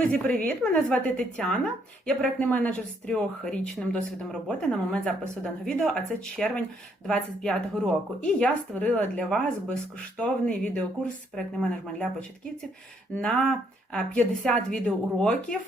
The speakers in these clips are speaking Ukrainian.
Друзі, привіт! Мене звати Тетяна. Я проектний менеджер з трьохрічним досвідом роботи на момент запису даного відео, а це червень 25-го року. І я створила для вас безкоштовний відеокурс проектний менеджмент для початківців на а, 50 відеоуроків.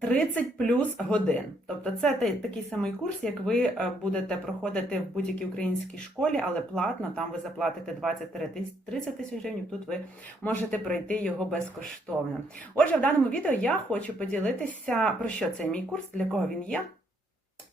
30 плюс годин. Тобто це та- такий самий курс, як ви е, будете проходити в будь-якій українській школі, але платно, там ви заплатите 20-30 тисяч гривень, тут ви можете пройти його безкоштовно. Отже, в даному відео я хочу поділитися про що цей мій курс, для кого він є,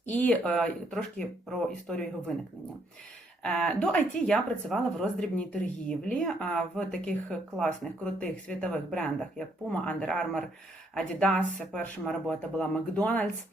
і е, трошки про історію його виникнення. Е, До IT я працювала в роздрібній торгівлі в таких класних, крутих світових брендах, як Puma, Under Armour, Adidas. Перша моя робота була McDonald's.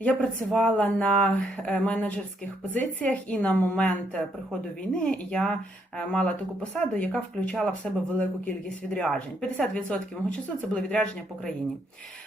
Я працювала на е, менеджерських позиціях, і на момент е, приходу війни я е, мала таку посаду, яка включала в себе велику кількість відряджень. 50% мого часу це були відрядження по країні.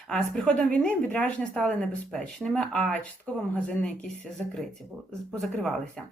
А з приходом війни відрядження стали небезпечними, а частково магазини якісь закриті, позакривалися.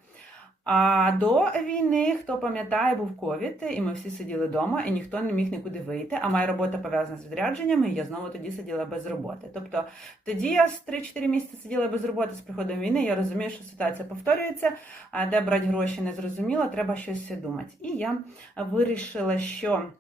А до війни, хто пам'ятає, був ковід, і ми всі сиділи вдома, і ніхто не міг нікуди вийти. А моя робота пов'язана з відрядженнями, і я знову тоді сиділа без роботи. Тобто тоді я з 3-4 місяці сиділа без роботи з приходом війни. Я розумію, що ситуація повторюється, а де брати гроші не зрозуміло, треба щось думати. І я вирішила, що.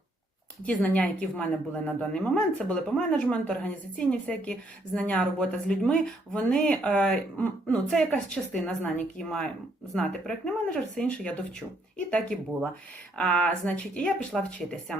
Ті знання, які в мене були на даний момент, це були по менеджменту, організаційні всякі знання, робота з людьми. Вони е, ну це якась частина знань, які має знати проектний менеджер, все інше я довчу. І так і було. А, значить, і я пішла вчитися.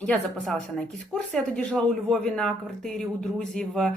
Я записалася на якісь курси. Я тоді жила у Львові на квартирі у друзів, е,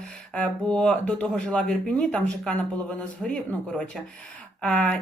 бо до того жила в Ірпіні, там ЖК наполовину згорів. Ну коротше.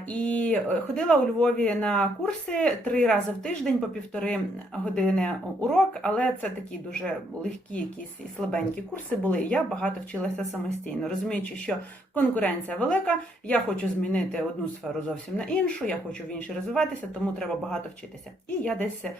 І е, ходила у Львові на курси три рази в тиждень по півтори години урок, але це такі дуже легкі, якісь і слабенькі курси були. Я багато вчилася самостійно, розуміючи, що конкуренція велика. Я хочу змінити одну сферу зовсім на іншу, я хочу в іншій розвиватися, тому треба багато вчитися. І я десь е,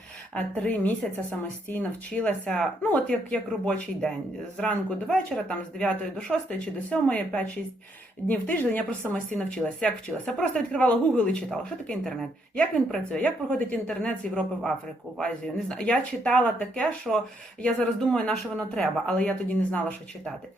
три місяці самостійно вчилася. Ну, от як, як робочий день, зранку до вечора, там з 9 до 6 чи до 7, 5-6 днів в тиждень я просто самостійно вчилася. Як вчилася? Просто відкривала Google і читала, що таке інтернет, як він працює, як проходить інтернет з Європи в Африку, в Азію. Не знаю. Я читала таке, що я зараз думаю, на що воно треба, але я тоді не знала, що читати.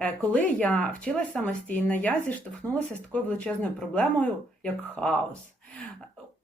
Е, Коли я вчилася самостійно, я зіштовхнулася з такою величезною проблемою, як хаос.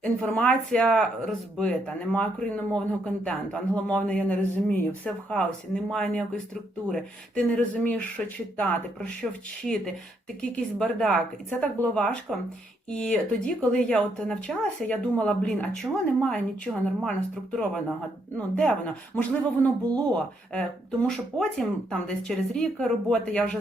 Інформація розбита, немає україномовного контенту, англомовний я не розумію, все в хаосі, немає ніякої структури. Ти не розумієш, що читати, про що вчити, такий якийсь бардак. І це так було важко. І тоді, коли я от навчалася, я думала, блін, а чого немає нічого нормально структурованого? Ну де воно? Можливо, воно було, Е, тому що потім, там десь через рік роботи, я вже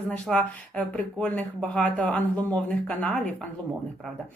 знайшла е, прикольних багато англомовних каналів, англомовних, правда,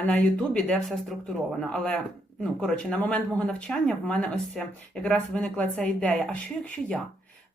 е, на Ютубі, де все структуровано. Але ну коротше, на момент мого навчання в мене ось якраз виникла ця ідея. А що якщо я?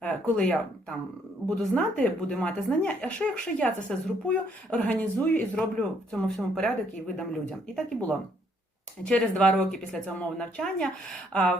Е, Коли я там буду знати, буду мати знання, а що якщо я це все згрупую, організую і зроблю в цьому всьому порядок і видам людям? І так і було. Через два роки після цього мого навчання,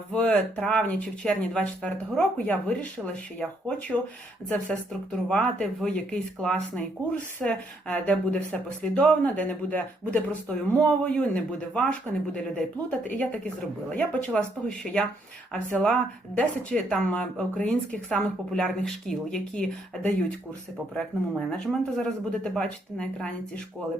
в травні чи в червні 24-го року, я вирішила, що я хочу це все структурувати в якийсь класний курс, е, де буде все послідовно, де не буде буде простою мовою, не буде важко, не буде людей плутати. І я так і зробила. Я почала з того, що я взяла 10 чи там е, українських самих популярних шкіл, які дають курси по проектному менеджменту. Зараз будете бачити на екрані ці школи.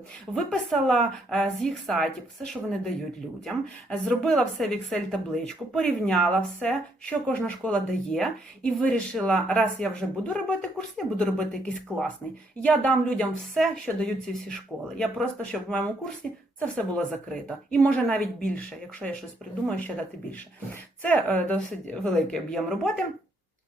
Виписала е, з їх сайтів все, що вони дають людям, зробила все в Excel табличку, порівняла все, що кожна школа дає, і вирішила, раз я вже буду робити курс, я буду робити якийсь класний. Я дам людям все, що дають ці всі школи. Я просто, щоб в моєму курсі це все було закрито. І може навіть більше, якщо я щось придумаю, ще дати більше. Це е, досить великий об'єм роботи.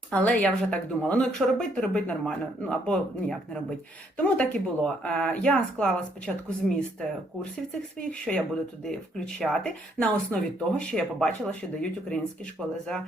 Але я вже так думала: ну, якщо робити, то робити нормально, ну або ніяк не робити. Тому так і було. Е, Я склала спочатку зміст е, курсів цих своїх, що я буду туди включати, на основі того, що я побачила, що дають українські школи за.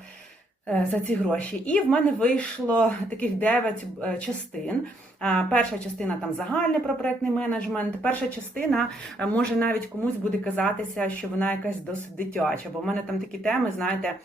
Е, За ці гроші, і в мене вийшло таких 9 е, частин. Перша частина там загальне про проектний менеджмент. Перша частина е, може навіть комусь буде казатися, що вона якась досить дитяча, бо в мене там такі теми, знаєте,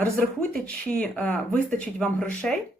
розрахуйте, чи вистачить вам грошей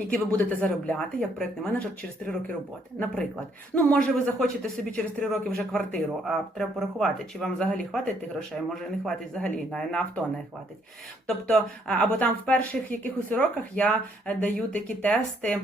які ви будете заробляти як проєктний менеджер через 3 роки роботи. Наприклад, ну може ви захочете собі через 3 роки вже квартиру, а треба порахувати, чи вам взагалі хватить тих грошей, може не хватить взагалі, на, на авто не хватить. Тобто, або там в перших якихось уроках я е, даю такі тести.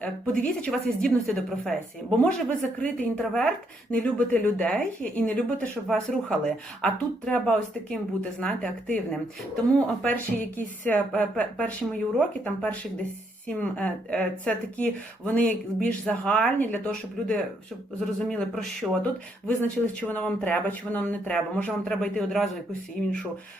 Е, подивіться, чи у вас є здібності до професії. Бо може ви закритий інтроверт, не любите людей і не любите, щоб вас рухали. А тут треба ось таким бути, знаєте, активним. Тому перші якісь е, пе- пе- перші мої уроки, там перших десь. Сім е, е, це такі вони більш загальні для того, щоб люди щоб зрозуміли про що тут, визначили, чи воно вам треба, чи воно вам не треба. Може, вам треба йти одразу в якусь іншу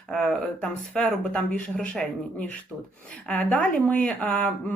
е, там сферу, бо там більше грошей ніж тут. Далі ми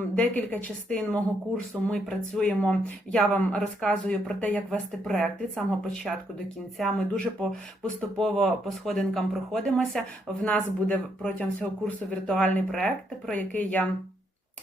декілька частин мого курсу ми працюємо. Я вам розказую про те, як вести проект від самого початку до кінця. Ми дуже поступово по сходинкам проходимося. В нас буде протягом цього курсу віртуальний проект, про який я.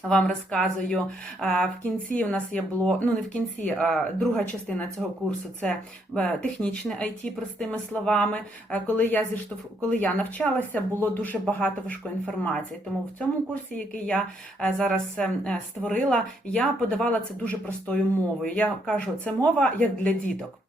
Вам розказую в кінці. У нас є блок, ну не в кінці, а друга частина цього курсу це е, технічне IT, простими словами. Е, Коли я зіштовх... коли я навчалася, було дуже багато важкої інформації. Тому в цьому курсі, який я е, зараз створила, я подавала це дуже простою мовою. Я кажу, це мова як для діток.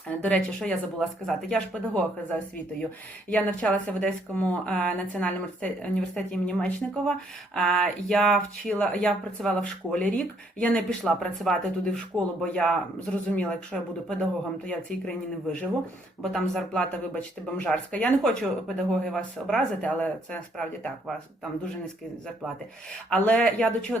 Е, До речі, що я забула сказати? Я ж педагог за освітою. Я навчалася в Одеському е, національному університеті- імені Мечникова. Е, Я вчила, я працювала в школі рік. Я не пішла працювати туди в школу, бо я зрозуміла, якщо я буду педагогом, то я в цій країні не виживу, бо там зарплата, вибачте, бомжарська. Я не хочу педагоги вас образити, але це справді так. Вас там дуже низькі зарплати. Але я до чого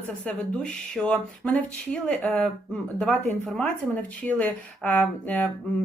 це все веду? Що мене вчили давати інформацію, мене вчили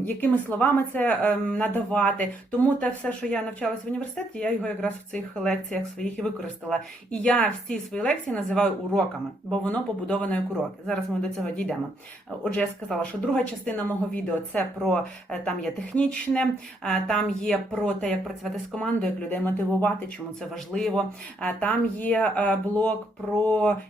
якими словами це е, надавати. Тому те все, що я навчалася в університеті, я його якраз в цих лекціях своїх і використала. І я всі свої лекції називаю уроками, бо воно побудовано як уроки. Зараз ми до цього дійдемо. Отже, я сказала, що друга частина мого відео це про е, там є технічне, е, там є про те, як працювати з командою, як людей мотивувати, чому це важливо. Е, Там є е, блок про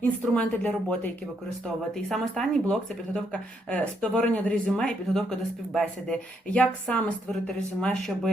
інструменти для роботи, які використовувати. І саме останній блок це підготовка е, створення до резюме і підготовка до співбесіди. Як саме створити резюме, щоб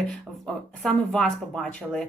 саме вас побачили,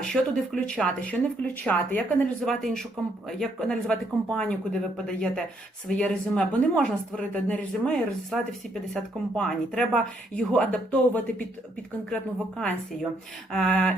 що туди включати, що не включати, як аналізувати іншу як аналізувати компанію, куди ви подаєте своє резюме. Бо не можна створити одне резюме і розіслати всі 50 компаній. Треба його адаптовувати під, під конкретну вакансію.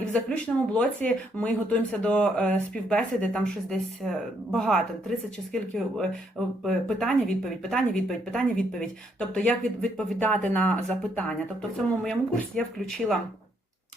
І в заключному блоці ми готуємося до е, співбесіди. Там щось десь е, багато, 30 чи скільки е, питання, відповідь, питання, відповідь, питання, відповідь. Тобто, як відповідати на запитання. Тобто, в цьому моєму курсі я включила.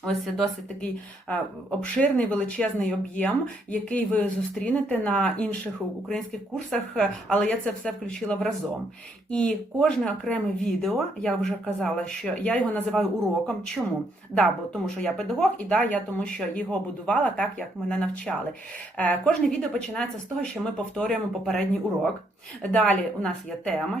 Ось досить такий е, обширний величезний об'єм, який ви зустрінете на інших українських курсах, е, але я це все включила в разом. І кожне окреме відео, я вже казала, що я його називаю уроком. Чому? Да, бо тому що я педагог, і да, я тому, що його будувала так, як мене навчали. Е, Кожне відео починається з того, що ми повторюємо попередній урок. Далі у нас є тема,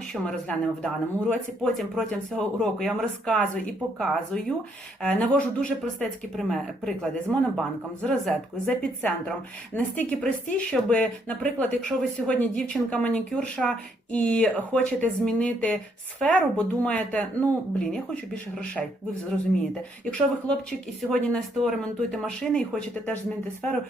що ми розглянемо в даному уроці. Потім протягом цього уроку я вам розказую і показую. Навожу дуже простецькі приме- приклади з монобанком, з розеткою, з епіцентром. Настільки прості, щоб, наприклад, якщо ви сьогодні дівчинка-манікюрша і хочете змінити сферу, бо думаєте, ну блін, я хочу більше грошей. Ви зрозумієте. Якщо ви хлопчик і сьогодні на СТО ремонтуєте машини і хочете теж змінити сферу,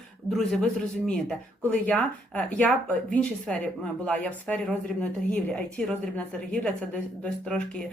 друзі, ви зрозумієте. Коли я, е, я в іншій сфері е, була, я в сфері роздрібної торгівлі, IT роздрібна торгівля це десь, десь трошки е,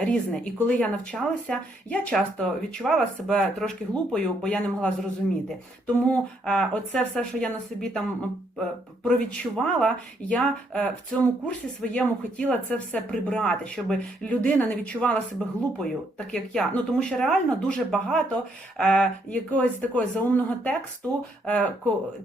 різне. І коли я навчалася, я часто відчувала себе трошки глупою, бо я не могла зрозуміти. Тому е, оце все, що я на собі там е, провідчувала, я е, в цьому курсі своєму хотіла це все прибрати, щоб людина не відчувала себе глупою, так як я. Ну тому що реально дуже багато е, якогось такого заумного тексту. Е,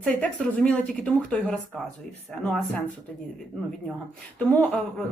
цей текст зрозуміли тільки тому, хто його розказує, і все. Ну а сенсу тоді від, ну, від нього. Тому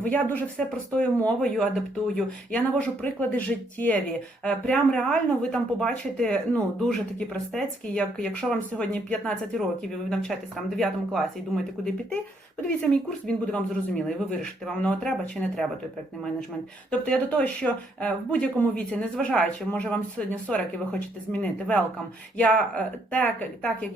е, я дуже все простою мовою адаптую. Я навожу приклади життєві. Е, Прям реально ви там побачите ну дуже такі простецькі, як якщо вам сьогодні 15 років і ви навчаєтесь там в 9 класі і думаєте, куди піти. Подивіться мій курс, він буде вам зрозумілий. Ви вирішите, вам воно треба чи не треба той проектний менеджмент. Тобто я до того, що е, в будь-якому віці, незважаючи, може вам сьогодні 40 і ви хочете змінити welcome, Я е, так, так як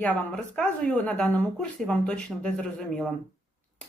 я вам розказую на даному курсі, вам точно буде зрозуміло.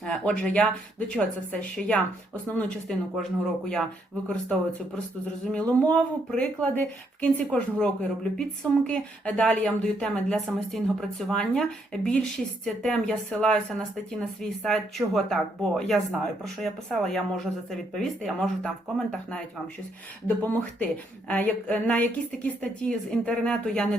Е, Отже, я до чого це все? Що я основну частину кожного року я використовую цю просту зрозумілу мову, приклади. В кінці кожного року я роблю підсумки. Е, Далі я вам даю теми для самостійного працювання. Більшість тем я ссилаюся на статті на свій сайт. Чого так? Бо я знаю про що я писала. Я можу за це відповісти. Я можу там в коментах навіть вам щось допомогти. Е, на якісь такі статті з інтернету я не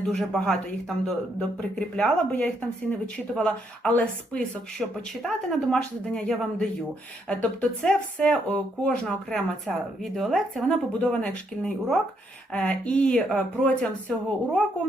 дуже багато їх там до, прикріпляла, бо я їх там всі не вичитувала. Але список, що почитати на домашнє завдання, я вам даю. Е, Тобто, це все кожна окрема ця відеолекція, вона побудована як шкільний урок. Е, І е, протягом всього уроку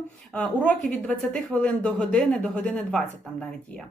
уроки від 20 хвилин до години, до години 20 там навіть є.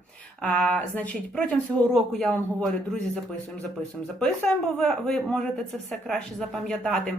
Значить, протягом всього уроку я вам говорю, друзі, записуємо, записуємо, записуємо, бо ви, ви можете це все краще запам'ятати.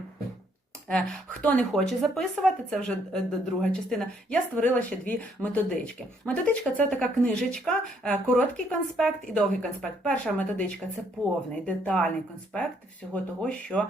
Е, Хто не хоче записувати, це вже е, друга частина. Я створила ще дві методички. Методичка це така книжечка, е, короткий конспект і довгий конспект. Перша методичка це повний детальний конспект всього того, що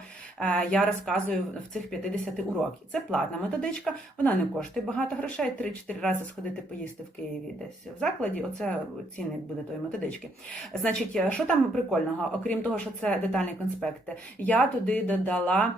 я розказую в цих 50 уроків. Це платна методичка, вона не коштує багато грошей. 3-4 рази сходити поїсти в Києві десь в закладі. Оце цінник буде тої методички. Значить, що там прикольного? Окрім того, що це детальний конспект, я туди додала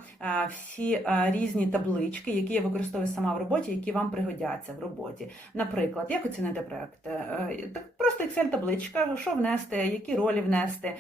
всі різні таблички, які я використовую сама в роботі, які вам пригодяться в роботі. Наприклад, як оцінити проект? Е, Так просто Excel-табличка, що внести, які ролі внести,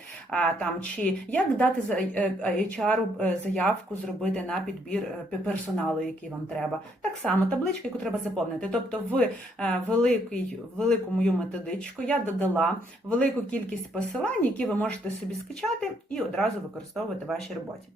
там чи як дати е, HR е, заявку зробити на підбір е, персоналу, який вам треба. Так само табличка, яку треба заповнити. Тобто, в е, великий, велику мою методичку я додала велику кількість посилань, які ви можете собі скачати і одразу використовувати в вашій роботі.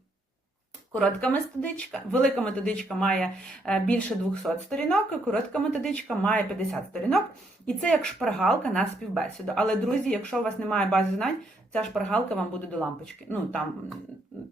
Коротка методичка, велика методичка має е, більше 200 сторінок, коротка методичка має 50 сторінок. І це як шпаргалка на співбесіду. Але, друзі, якщо у вас немає бази знань, ця шпаргалка вам буде до лампочки. Ну там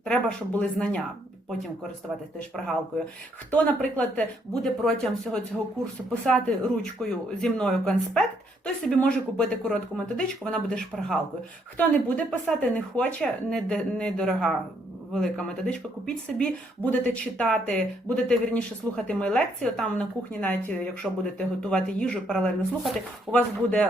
треба, щоб були знання. Потім користуватися тією шпаргалкою. Хто, наприклад, буде протягом всього цього курсу писати ручкою зі мною конспект, той собі може купити коротку методичку, вона буде шпаргалкою. Хто не буде писати, не хоче, не, де- не дорога велика методичка, купіть собі, будете читати, будете вірніше слухати мої лекції. Там на кухні, навіть якщо будете готувати їжу, паралельно слухати, у вас буде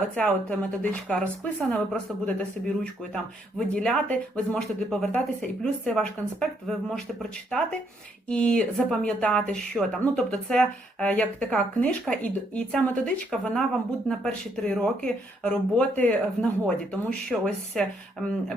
оця от методичка розписана. Ви просто будете собі ручкою там виділяти. Ви зможете туди повертатися, і плюс це ваш конспект. Ви можете прочитати і запам'ятати, що там. Ну тобто, це е, як така книжка, і, і ця методичка вона вам буде на перші три роки роботи в нагоді, тому що ось ем,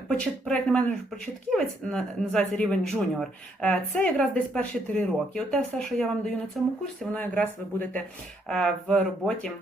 проектний менеджер початківець на- рівень джуніор. Е, Це якраз десь перші три роки. Оте все, що я вам даю на цьому курсі, воно якраз ви будете е, в роботі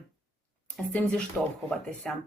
з цим зіштовхуватися.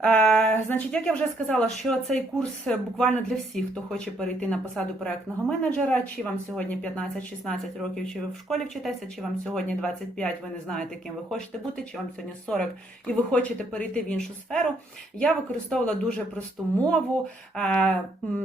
Значить, як я вже сказала, що цей курс буквально для всіх, хто хоче перейти на посаду проектного менеджера, чи вам сьогодні 15-16 років, чи ви в школі вчитеся, чи вам сьогодні 25, ви не знаєте, ким ви хочете бути, чи вам сьогодні 40 і ви хочете перейти в іншу сферу. Я використовувала дуже просту мову,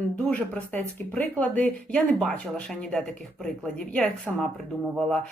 дуже простецькі приклади. Я не бачила ще ніде таких прикладів. Я їх сама придумувала.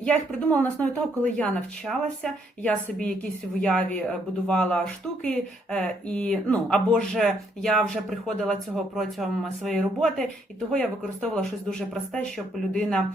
Я їх придумала на основі того, коли я навчалася, я собі якісь в уяві е, будувала штуки, е, і ну або ж я вже приходила цього протягом своєї роботи, і того я використовувала щось дуже просте, щоб людина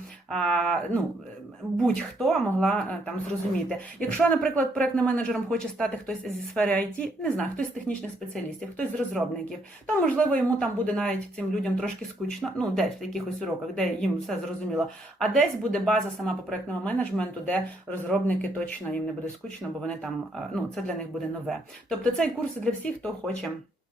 ну будь-хто могла е, там зрозуміти. Якщо, наприклад, проектним менеджером хоче стати хтось зі сфери IT, не знаю, хтось з технічних спеціалістів, хтось з розробників, то можливо йому там буде навіть цим людям трошки скучно, ну десь в якихось уроках, де їм все зрозуміло. А десь буде база сама по проектному менеджменту, де розробники точно їм не буде скучно, бо вони там е, ну це для них буде нове. Тобто цей курс для всіх, хто хоче.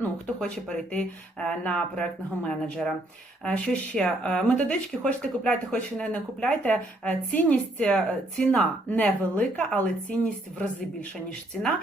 Ну, хто хоче перейти е, на проектного менеджера. Е, Що ще? Е, Методички хочете купляйте, хочете не, купляйте. Цінність, ціна невелика, але цінність в рази більша, ніж ціна.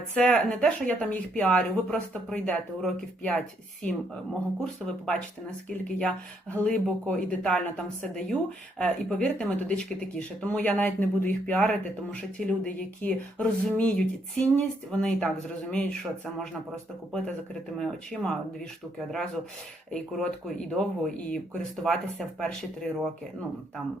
Це не те, що я там їх піарю. Ви просто пройдете уроків 5-7 мого курсу. Ви побачите, наскільки я глибоко і детально там все даю. І повірте, методички такіше. Тому я навіть не буду їх піарити, тому що ті люди, які розуміють цінність, вони і так зрозуміють, що це можна просто купити закритими очима, дві штуки одразу, і коротку, і довгу, і користуватися в перші три роки. Ну там,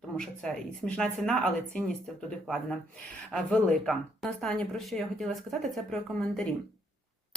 тому що це і смішна ціна, але цінність туди вкладена е, велика. Останнє про що я хотіла сказати, це про коментарі.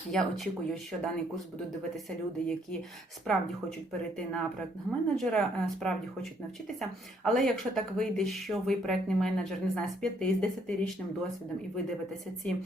Я очікую, що даний курс будуть дивитися люди, які справді хочуть перейти на проектного менеджера, е, справді хочуть навчитися. Але якщо так вийде, що ви проектний менеджер, не знаю, з 5 з 10-річним досвідом, і ви дивитеся ці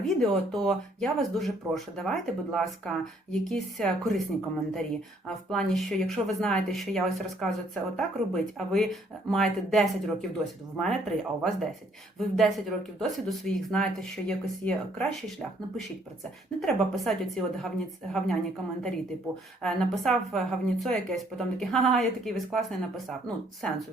відео, то я вас дуже прошу, давайте, будь ласка, якісь е, корисні коментарі. А, В плані, що якщо ви знаєте, що я ось розказую це отак робить, а ви е, маєте 10 років досвіду, в мене 3, а у вас 10. Ви в 10 років досвіду своїх знаєте, що якось є кращий шлях, напишіть про це. Треба писати оці от гавніц, гавняні коментарі, типу е, написав гавніцо якесь, потім такий, ха-ха, я такий весь класний написав. Ну, сенсу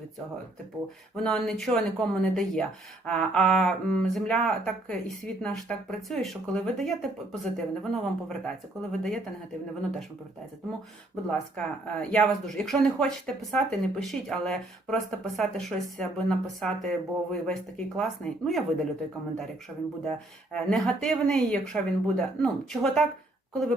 від цього, типу, воно нічого нікому не дає. А, а земля так і світ наш так працює, що коли ви даєте позитивне, воно вам повертається. Коли ви даєте негативне, воно теж вам повертається. Тому, будь ласка, е, я вас дуже. Якщо не хочете писати, не пишіть, але просто писати щось аби написати, бо ви весь такий класний. Ну я видалю той коментар, якщо він буде е, негативний, якщо він буде, ну чого так. Коли ви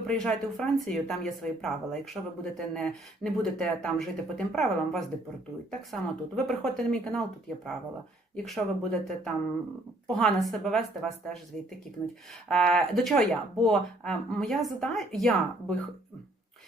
приїжджаєте у Францію, там є свої правила. Якщо ви будете не, не будете там жити по тим правилам, вас депортують. Так само тут. Ви приходите на мій канал, тут є правила. Якщо ви будете там погано себе вести, вас теж звідти кікнуть. Е, до чого я? Бо е, моя задача, я би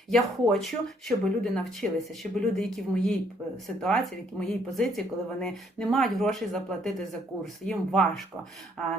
я хочу, щоб люди навчилися, щоб люди, які в моїй е, ситуації, в моїй позиції, коли вони не мають грошей заплатити за курс, їм важко,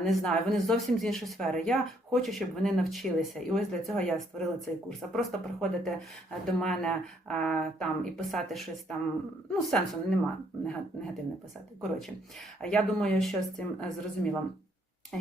не знаю, вони зовсім з іншої сфери. Я хочу, щоб вони навчилися. І ось для цього я створила цей курс. А просто приходити е, до мене там і писати щось там, ну сенсу нема негативне писати. Коротше, я думаю, що з цим е, зрозуміло.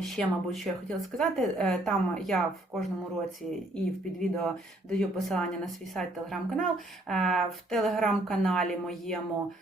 Ще, мабуть, що я хотіла сказати, е, там я в кожному році і в підвідео даю посилання на свій сайт, телеграм-канал. Е, В телеграм-каналі моєму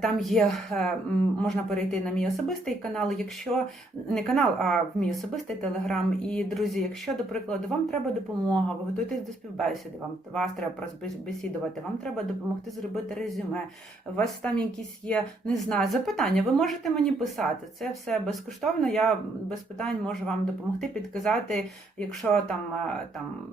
там є, е, можна перейти на мій особистий канал, якщо не канал, а в мій особистий телеграм. І друзі, якщо, до прикладу, вам треба допомога, ви готуєтесь до співбесіди, вам вас треба розбесідувати, вам треба допомогти зробити резюме. У вас там якісь є, не знаю, запитання. Ви можете мені писати. Це все безкоштовно. Я без питань можу вам допомогти, підказати, якщо там, е, там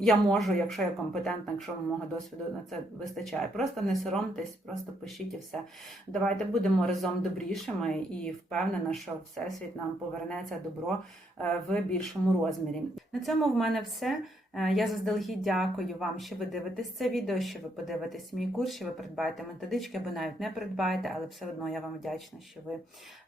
я можу, якщо я компетентна, якщо мого досвіду на це вистачає. Просто не соромтесь, просто пишіть і все. Давайте будемо разом добрішими і впевнена, що всесвіт нам повернеться добро в більшому розмірі. На цьому в мене все. Е, Я заздалегідь дякую вам, що ви дивитесь це відео, що ви подивитесь мій курс, що ви придбаєте методички, або навіть не придбаєте, але все одно я вам вдячна, що ви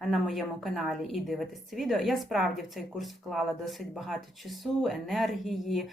на моєму каналі і дивитесь це відео. Я справді в цей курс вклала досить багато часу, енергії,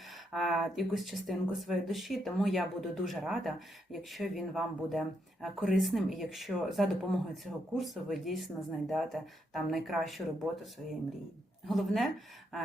якусь частинку своєї душі, тому я буду дуже рада, якщо він вам буде е, корисним, і якщо за допомогою цього курсу ви дійсно знайдете там найкращу роботу своєї мрії. Головне,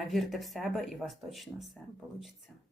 вірте в себе, і у вас точно все вийде.